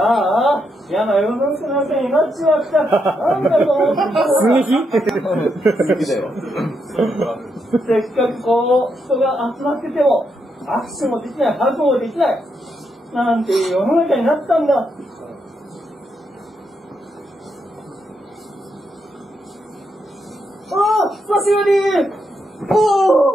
ああ、嫌な世の中になっちまった。なんだと。寸劇好きだよ。せっかくこう、人が集まってても、握手もできない、ハグもできない。なんていう世の中になったんだ。ああ久しぶりおお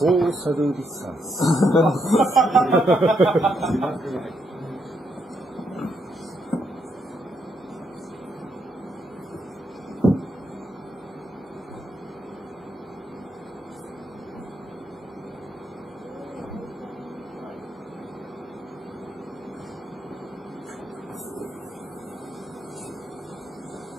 ソーシャルディスタンス。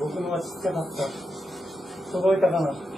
僕のはちっちゃかった。届いたかな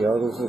ヤードス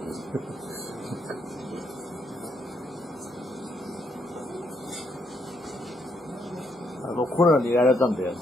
ープ。あの、コロナにやられたんだよ。ヤー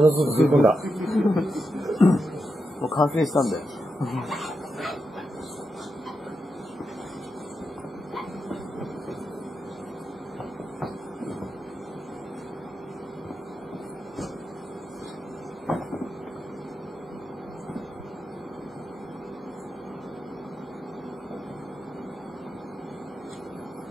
ドス吸い込んだ。もう感染したんだよ。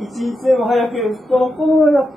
一日でも早くこのコロナが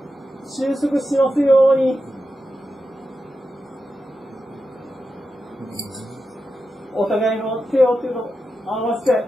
収束しますように。お互いの手を手を合わせて、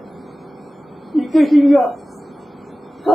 行く日々が必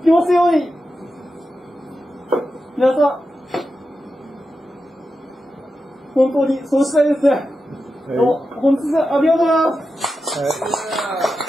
ず来ますように。皆さん、本当にそうしたいですね。どうも、本日はありがとうございます。はい